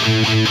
Thank